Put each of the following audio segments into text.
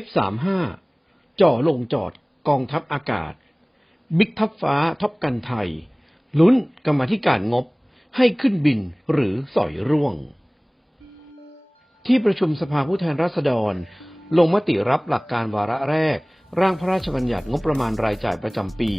F35 จ่อลงจอดกองทัพอากาศ บิ๊กทัพฟ้าท็อปกันไทย ลุ้นกรรมธิการงบให้ขึ้นบินหรือสอยร่วง ที่ประชุมสภาผู้แทนราษฎร ลงมติรับหลักการวาระแรก ร่างพระราชบัญญัติงบประมาณรายจ่ายประจำปี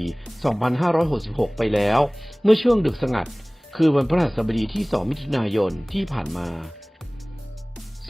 2566 ไปแล้ว เมื่อช่วงดึกสงัด คือวันพฤหัสบดีที่ 2 มิถุนายนที่ผ่านมา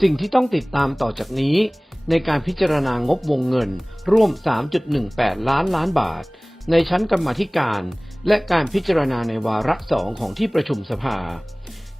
สิ่งที่ต้องติดตามต่อจากนี้ ในการพิจารณางบวงเงิน ร่วม 3.18 ล้านล้านบาท ในชั้นกรรมาธิการ และการพิจารณาในวาระสองของที่ประชุมสภา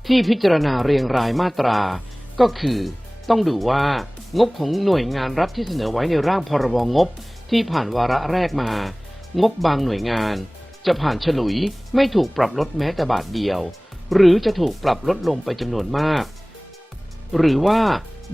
ที่พิจารณาเรียงรายมาตรา ก็คือ ต้องดูว่างบของหน่วยงานรัฐที่เสนอไว้ในร่างพรบงบที่ผ่านวาระแรกมา งบบางหน่วยงาน จะผ่านฉลุยไม่ถูกปรับลดแม้แต่บาทเดียว หรือจะถูกปรับลดลงไปจำนวนมาก หรือว่า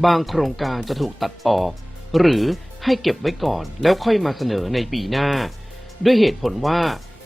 บางโครงการจะถูกตัดออก หรือให้เก็บไว้ก่อนแล้วค่อยมาเสนอในปีหน้า ด้วยเหตุผลว่า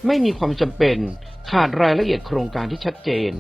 ไม่มีความจำเป็นขาดรายละเอียดโครงการที่ชัดเจน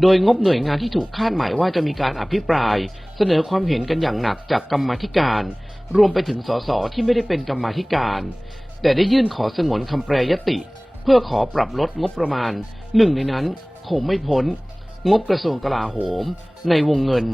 โดยงบหน่วยงานที่ถูกคาดหมายว่าจะมีการอภิปราย เสนอความเห็นกันอย่างหนักจากกรรมธิการ รวมไปถึงสสที่ไม่ได้เป็นกรรมธิการ แต่ได้ยื่นขอสงวนคำแปรยติ เพื่อขอปรับลดงบประมาณหนึ่งในนั้นคงไม่พ้น งบกระทรวงกลาโหม ในวงเงิน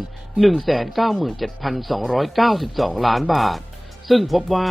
197,292 ล้านบาท ซึ่งพบว่า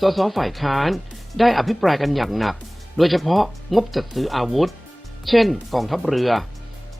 สสฝ่ายค้านได้อภิปรายกันอย่างหนัก โดยเฉพาะงบจัดซื้ออาวุธ เช่น กองทัพเรือ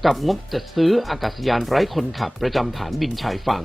กับงบจัดซื้ออากาศยานไร้คนขับประจำฐานบินชายฝั่ง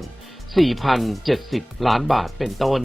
4,070 ล้านบาทเป็นต้น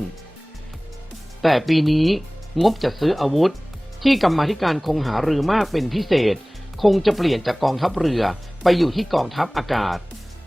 แต่ปีนี้งบจัดซื้ออาวุธที่กรรมาธิการคงหารือมากเป็นพิเศษ คงจะเปลี่ยนจากกองทัพเรือไปอยู่ที่กองทัพอากาศ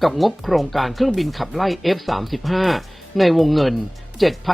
กับงบโครงการเครื่องบินขับไล่ F35 ในวงเงิน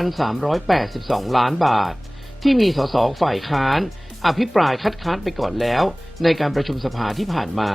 7,382 ล้านบาท ที่มีสสฝ่ายค้าน อภิปรายคัดค้านไปก่อนแล้ว ในการประชุมสภาที่ผ่านมา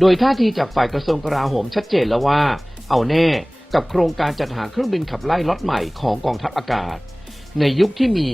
โดยท่าทีจากฝ่ายกระทรวงกลาโหมชัดเจนแล้วว่า เอาแน่กับโครงการจัดหาเครื่องบินขับไล่ล็อตใหม่ของกองทัพอากาศ ในยุคที่มี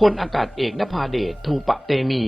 พลอากาศเอกนภาเดชทูปะเตมี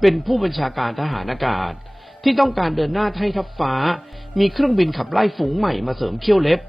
เป็นผู้บัญชาการทหารอากาศ ที่ต้องการเดินหน้าให้ทัพฟ้า มีเครื่องบินขับไล่ฝูงใหม่มาเสริมเขี้ยวเล็บ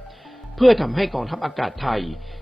เพื่อทำให้กองทัพอากาศไทย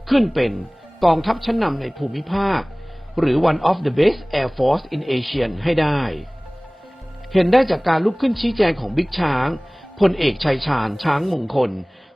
ขึ้นเป็นกองทัพชั้นนำในภูมิภาค หรือ one of the best air force in Asia ให้ได้ เห็นได้จากการลุกขึ้นชี้แจงของบิ๊กช้างพลเอกชัยชาญช้างมงคล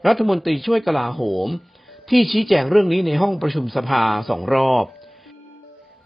รัฐมนตรีช่วยกลาโหม ที่ชี้แจงเรื่องนี้ในห้องประชุมสภาสองรอบ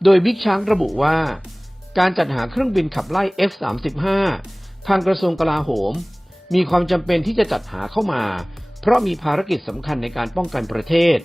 โดยบิ๊กช้างระบุว่า การจัดหาเครื่องบินขับไล่ F35 ทางกระทรวงกลาโหม มีความจำเป็นที่จะจัดหาเข้ามา เพราะมีภารกิจสำคัญในการป้องกันประเทศ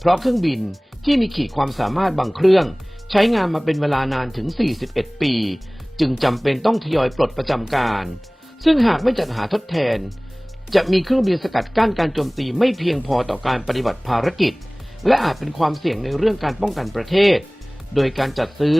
เพราะเครื่องบินที่มีขีดความสามารถบางเครื่อง ใช้งานมาเป็นเวลานานถึง 41 ปี จึงจำเป็นต้องทยอยปลดประจำการ ซึ่งหากไม่จัดหาทดแทน จะมีเครื่องบินสกัดกั้นการโจมตีไม่เพียงพอต่อการปฏิบัติภารกิจ และอาจเป็นความเสี่ยงในเรื่องการป้องกันประเทศ โดยการจัดซื้อ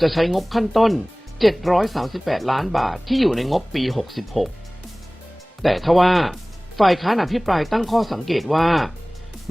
จะใช้งบขั้นต้น 738 ล้านบาทที่อยู่ในงบปี 66 แต่ทว่าฝ่ายค้านอภิปรายตั้งข้อสังเกตว่า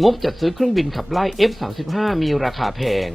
งบจัดซื้อเครื่องบินขับไล่ F35 มีราคาแพง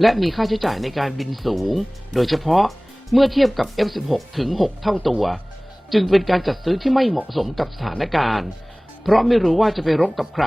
และมีค่าใช้จ่ายในการบินสูง โดยเฉพาะเมื่อเทียบกับ F16 ถึง 6 เท่าตัว จึงเป็นการจัดซื้อที่ไม่เหมาะสมกับสถานการณ์ เพราะไม่รู้ว่าจะไปรบกับใคร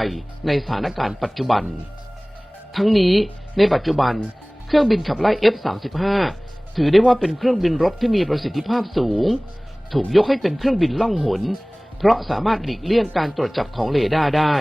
ในสถานการณ์ปัจจุบัน ทั้งนี้ในปัจจุบัน เครื่องบินขับไล่ F35 ถือได้ว่าเป็นเครื่องบินรบที่มีประสิทธิภาพสูง ถูกยกให้เป็นเครื่องบินล่องหน เพราะสามารถหลีกเลี่ยงการตรวจจับของเรดาร์ได้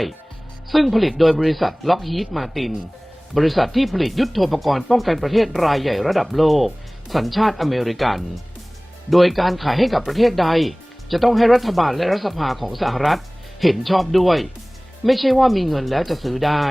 ซึ่งผลิตโดยบริษัทล็อกฮีดมาติน บริษัทที่ผลิตยุทธโธปกรณ์ป้องกันประเทศรายใหญ่ระดับโลก สัญชาติอเมริกัน โดยการขายให้กับประเทศใด จะต้องให้รัฐบาลและรัฐสภาของสหรัฐเห็นชอบด้วย ไม่ใช่ว่ามีเงินแล้วจะซื้อได้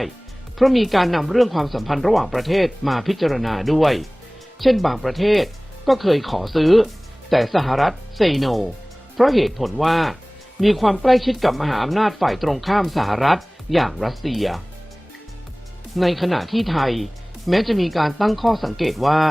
เพราะมีการนำเรื่องความสัมพันธ์ระหว่างประเทศมาพิจารณาด้วย เช่นบางประเทศก็เคยขอซื้อ แต่สหรัฐเซโน เพราะเหตุผลว่า มีความใกล้ชิดกับมหาอำนาจฝ่ายตรงข้ามสหรัฐอย่างรัสเซีย ในขณะที่ไทย แม้จะมีการตั้งข้อสังเกตว่า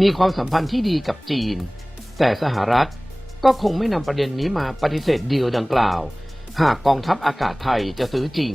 มีความสัมพันธ์ที่ดีกับจีน แต่สหรัฐก็คงไม่นำประเด็นนี้มาปฏิเสธดีลดังกล่าว หากกองทัพอากาศไทยจะซื้อจริง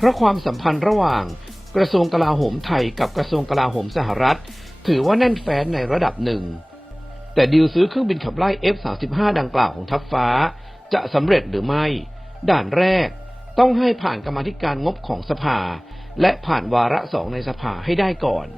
เพราะความสัมพันธ์ระหว่างกระทรวงกลาโหมไทยกับกระทรวงกลาโหมสหรัฐ ถือว่าแน่นแฟ้นในระดับหนึ่ง แต่ดีลซื้อเครื่องบินขับไล่ F35 ดังกล่าวของทัพฟ้า จะสำเร็จหรือไม่ ด่านแรกต้องให้ผ่านกรรมธิการงบของสภา และผ่านวาระสองในสภาให้ได้ก่อน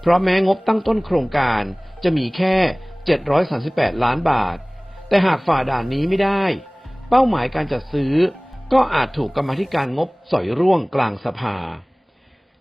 เพราะแม้งบตั้งต้นโครงการจะมีแค่ 738 ล้านบาท แต่หากฝ่าด่านนี้ไม่ได้ เป้าหมายการจัดซื้อ ก็อาจถูกกรรมาธิการงบสอยร่วงกลางสภา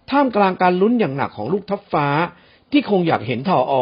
ท่ามกลางการลุ้นอย่างหนักของลูกทัพฟ้า ที่คงอยากเห็นทออ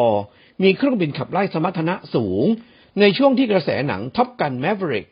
มีเครื่องบินขับไล่สมรรถนะสูง ในช่วงที่กระแสหนังท็อปกันแมฟริก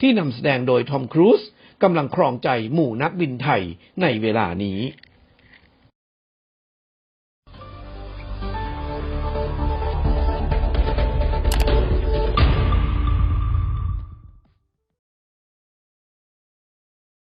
ที่นำแสดงโดยทอมครูซกำลังครองใจหมู่นักบินไทยในเวลานี้